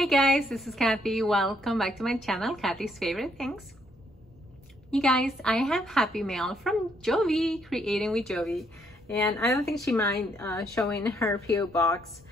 Hey guys, this is Kathy. Welcome back to my channel, Kathy's Favorite Things. You guys, I have happy mail from Jovi, Creating with Jovi. And I don't think she mind uh, showing her PO box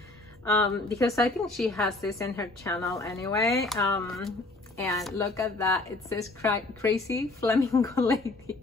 um, because I think she has this in her channel anyway. Um, and look at that, it says cra Crazy Flamingo Lady.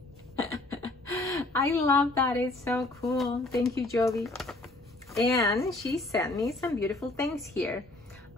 I love that, it's so cool. Thank you, Jovi. And she sent me some beautiful things here.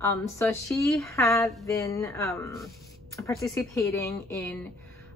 Um, so she had been um, participating in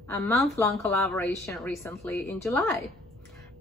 a month-long collaboration recently in July.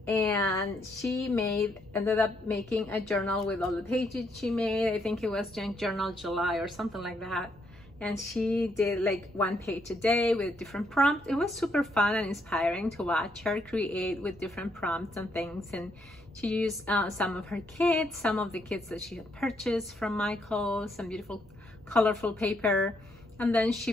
And she made, ended up making a journal with all the pages she made. I think it was Junk Journal July or something like that. And she did like one page a day with different prompts. It was super fun and inspiring to watch her create with different prompts and things. And she used uh, some of her kits, some of the kits that she had purchased from Michael, some beautiful colorful paper. And then she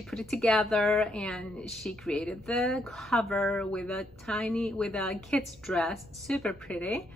put it together and she created the cover with a tiny, with a kid's dress, super pretty.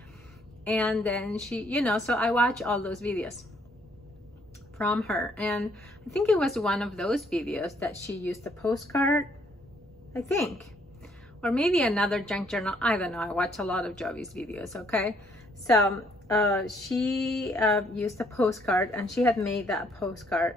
And then she, you know, so I watch all those videos from her. And I think it was one of those videos that she used a postcard, I think or maybe another junk journal. I don't know. I watch a lot of Jovi's videos, okay? So uh, she uh, used a postcard and she had made that postcard.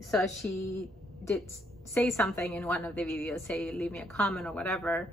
So she did say something in one of the videos, say leave me a comment or whatever.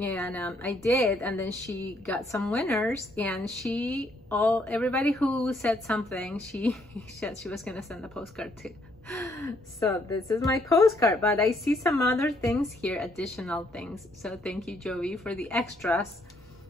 And um, I did, and then she got some winners and she, all everybody who said something, she said she was gonna send a postcard to so this is my postcard but i see some other things here additional things. So thank you jovi for the extras.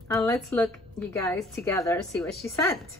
And let's look you guys together see what she sent.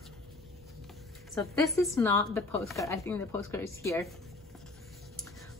So this is not the postcard. I think the postcard is here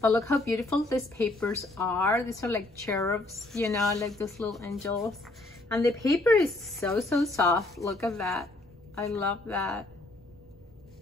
but look how beautiful these papers are these are like cherubs you know like those little angels and the paper is so so soft look at that i love that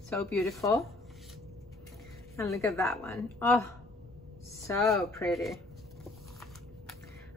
so beautiful and look at that one. Oh, so pretty.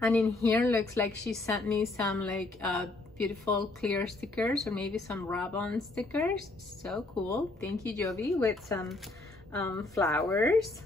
And in here looks like she sent me some like uh, beautiful clear stickers or maybe some rub-on stickers. So cool. Thank you, Jovi, with some um, flowers.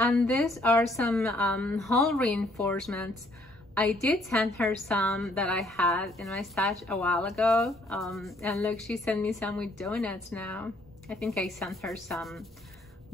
And these are some um, hole reinforcements. I did send her some that I had in my stash a while ago. Um, and look, she sent me some with donuts now. I think I sent her some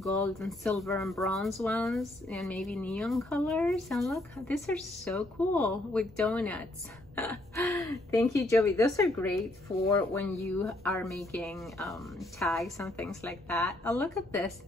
gold and silver and bronze ones and maybe neon colors and look these are so cool with donuts thank you jovi those are great for when you are making um, tags and things like that oh look at this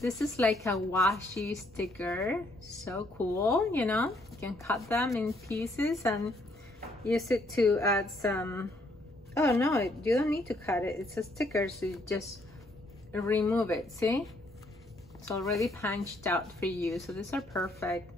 this is like a washi sticker so cool you know you can cut them in pieces and use it to add some oh no you don't need to cut it it's a sticker so you just remove it see it's already punched out for you. So these are perfect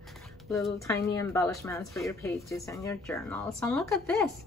little tiny embellishments for your pages and your journals. And look at this.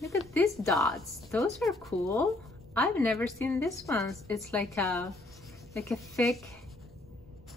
Look at these dots. Those are cool. I've never seen this ones. It's like a like a thick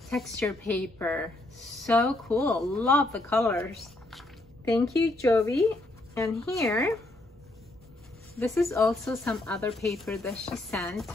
texture paper. So cool. Love the colors. Thank you, Jovi. And here, this is also some other paper that she sent.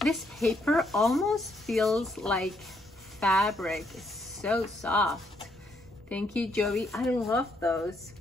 This paper almost feels like fabric. It's so soft. Thank you, Jovi. I love those.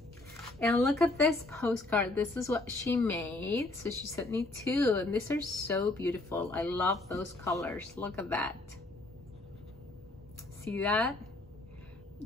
And look at this postcard. This is what she made. So she sent me two, and these are so beautiful. I love those colors. Look at that. See that?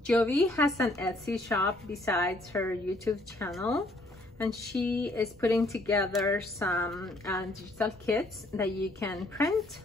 Jovi has an Etsy shop besides her YouTube channel and she is putting together some uh, digital kits that you can print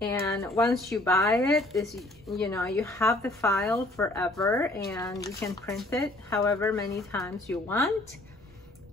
and once you buy it is you know you have the file forever and you can print it however many times you want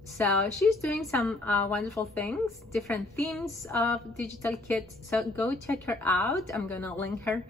so she's doing some uh, wonderful things different themes of digital kits so go check her out i'm gonna link her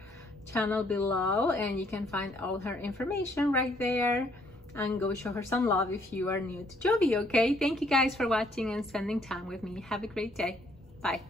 channel below and you can find all her information right there and go show her some love if you are new to Jovi, okay? Thank you guys for watching and spending time with me. Have a great day. Bye.